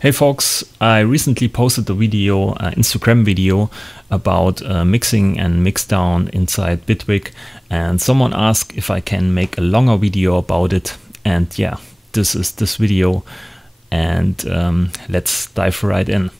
Hey folks, I recently posted a video, uh, Instagram video about uh, mixing and mixdown inside Bitwig and someone asked if I can make a longer video about it and yeah, this is this video and um, let's dive right in.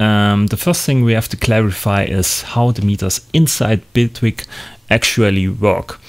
Um, the first thing we have to clarify is how the meters inside Bitwig actually work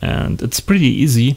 and it's pretty easy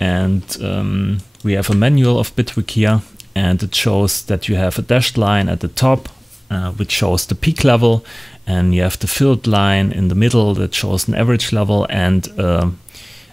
and um, we have a manual of Bitwig here and it shows that you have a dashed line at the top uh, which shows the peak level and you have the filled line in the middle that shows an average level and uh,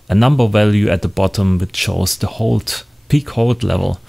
a number value at the bottom which shows the hold peak hold level.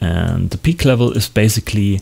And the peak level is basically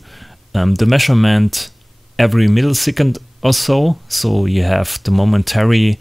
um, the measurement every millisecond or so. So you have the momentary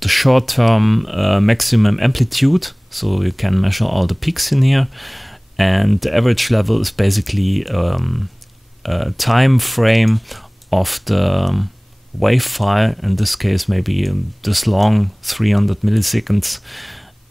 the short-term uh, maximum amplitude. So you can measure all the peaks in here and the average level is basically um, a time frame of the wave file in this case maybe um, this long 300 milliseconds.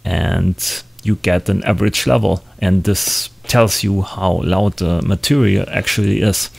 And you get an average level. And this tells you how loud the material actually is.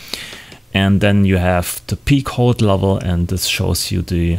And then you have the peak hold level and this shows you the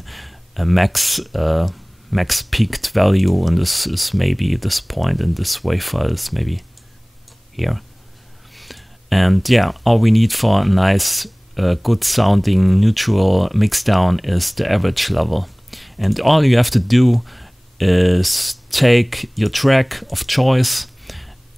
uh, max uh, max peaked value. And this is maybe this point in this wave file is maybe here. And yeah, all we need for a nice, uh, good sounding neutral mixdown is the average level. And all you have to do is take your track of choice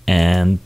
and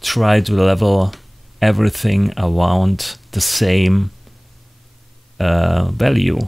try to level everything around the same uh, value.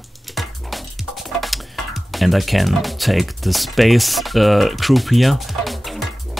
And I can take the space uh, group here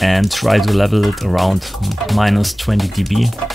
and try to level it around minus 20 dB.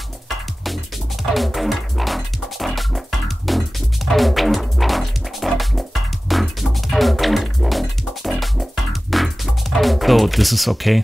So this is okay.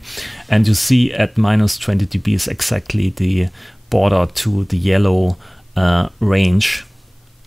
And you see at minus 20 dB is exactly the border to the yellow uh, range,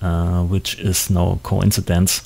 uh, which is no coincidence.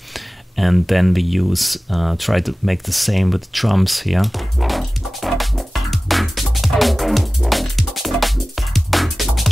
And then we use, uh, try to make the same with the drums here.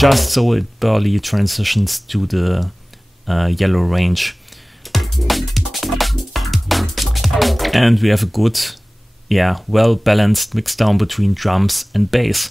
Just so it barely transitions to the uh, yellow range. And we have a good, yeah, well balanced mix down between drums and bass.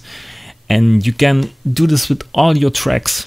And you can do this with all your tracks.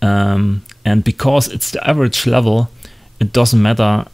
Um, and because it's the average level, it doesn't matter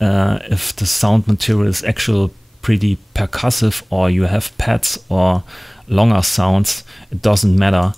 uh, if the sound material is actually pretty percussive or you have pads or longer sounds, it doesn't matter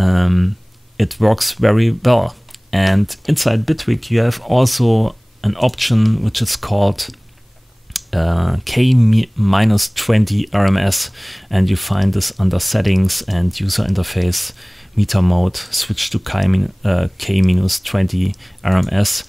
um, it works very well. And inside Bitwig, you have also an option which is called uh, K minus 20 RMS, and you find this under settings and user interface meter mode. Switch to K, uh, K minus 20 RMS,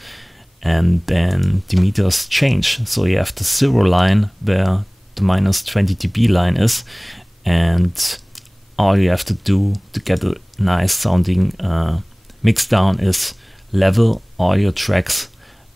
and then the meters change. So you have the zero line where the minus 20 dB line is, and all you have to do to get a nice sounding uh, mixdown is level all your tracks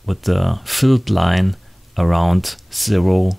with the filled line around 0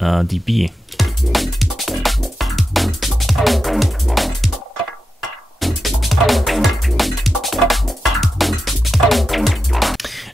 uh, dB.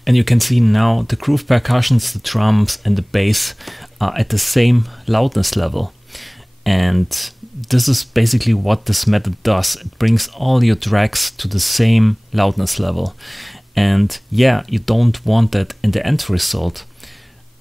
And you can see now the groove percussions, the drums and the bass are at the same loudness level. And this is basically what this method does. It brings all your tracks to the same loudness level. And yeah, you don't want that in the end result.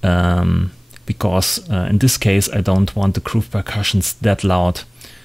Um, because uh, in this case, I don't want the groove percussions that loud.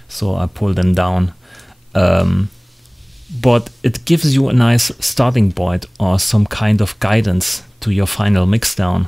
So I pull them down. Um, but it gives you a nice starting point or some kind of guidance to your final mixdown.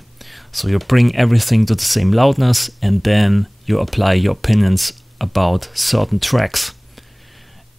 So you bring everything to the same loudness and then you apply your opinions about certain tracks.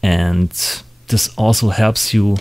And this also helps you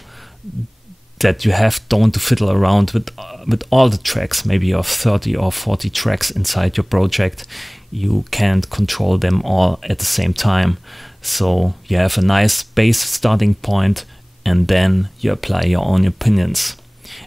that you have don't to fiddle around with uh, with all the tracks. Maybe you have 30 or 40 tracks inside your project. You can't control them all at the same time. So you have a nice base starting point and then you apply your own opinions.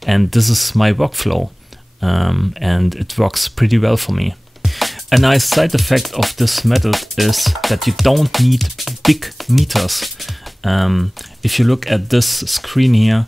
And this is my workflow. Um, and it works pretty well for me. A nice side effect of this method is that you don't need big meters. Um, if you look at this screen here,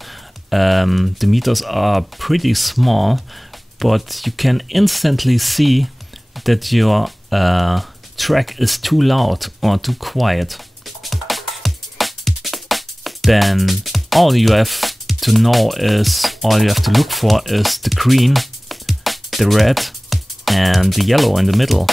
um, the meters are pretty small, but you can instantly see that your uh, track is too loud or too quiet. Then all you have to know is, all you have to look for is the green, the red and the yellow in the middle.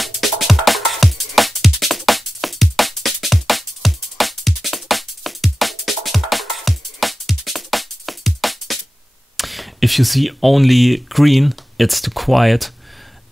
If you see only green, it's too quiet.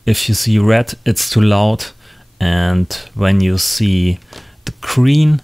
If you see red, it's too loud. And when you see the green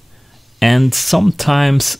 and sometimes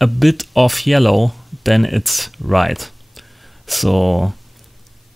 a bit of yellow, then it's right. So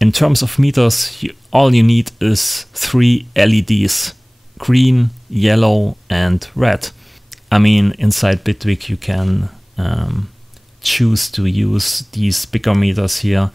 in terms of meters, you, all you need is three LEDs, green, yellow and red. I mean, inside Bitwig you can um, choose to use these bigger meters here,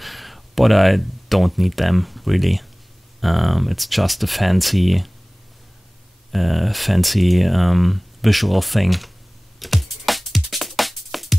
but I don't need them really. Um, it's just a fancy, uh, fancy um, visual thing.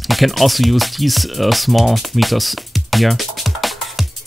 You can also use these uh, small meters here.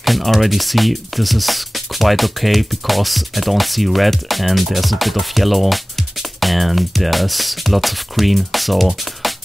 Can already see this is quite okay because I don't see red and there's a bit of yellow and there's lots of green. So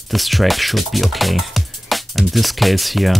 this track should be okay. In this case here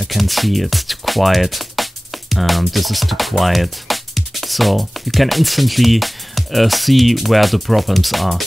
I can see it's too quiet. Um, this is too quiet. So you can instantly uh, see where the problems are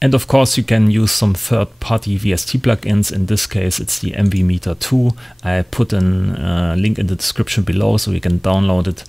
and of course you can use some third-party VST plugins. In this case it's the MV Meter 2. I put a uh, link in the description below so you can download it.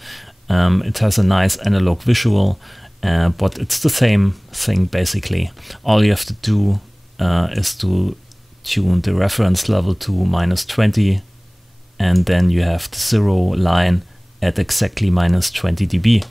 Um, it has a nice analog visual uh, but it's the same thing basically. All you have to do uh, is to tune the reference level to minus 20 and then you have the zero line at exactly minus 20 dB.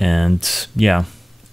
And yeah,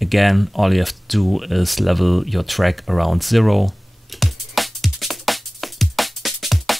again, all you have to do is level your track around zero.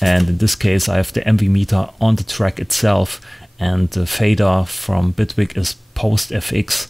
And in this case, I have the MV meter on the track itself and the fader from Bitwig is post FX.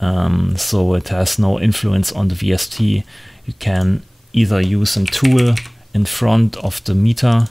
Um, so it has no influence on the VST. You can either use a tool in front of the meter.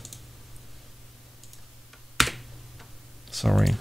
Sorry.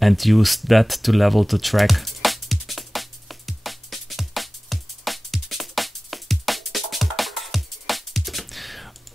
And use that to level the track.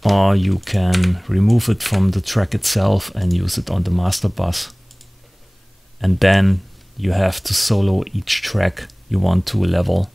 Or you can remove it from the track itself and use it on the master bus. And then you have to solo each track you want to level.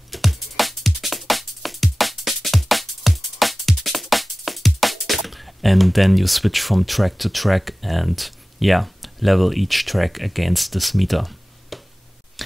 And then you switch from track to track and yeah, level each track against this meter.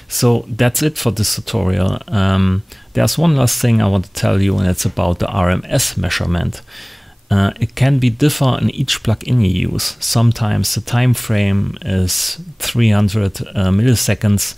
So that's it for this tutorial. Um, there's one last thing I want to tell you and it's about the RMS measurement. Uh, it can be different in each plugin you use. Sometimes the time frame is 300 uh, milliseconds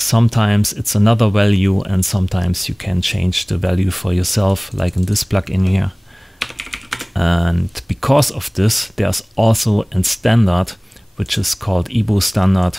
Sometimes it's another value and sometimes you can change the value for yourself like in this plugin here. And because of this, there's also a standard which is called EBU standard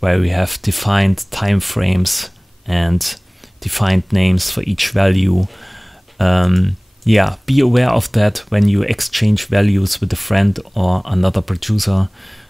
where we have defined time frames and defined names for each value. Um, yeah, be aware of that when you exchange values with a friend or another producer.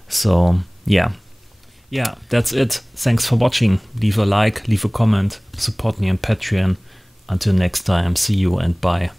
So yeah, yeah, that's it. Thanks for watching. Leave a like, leave a comment, support me on Patreon. Until next time, see you and bye.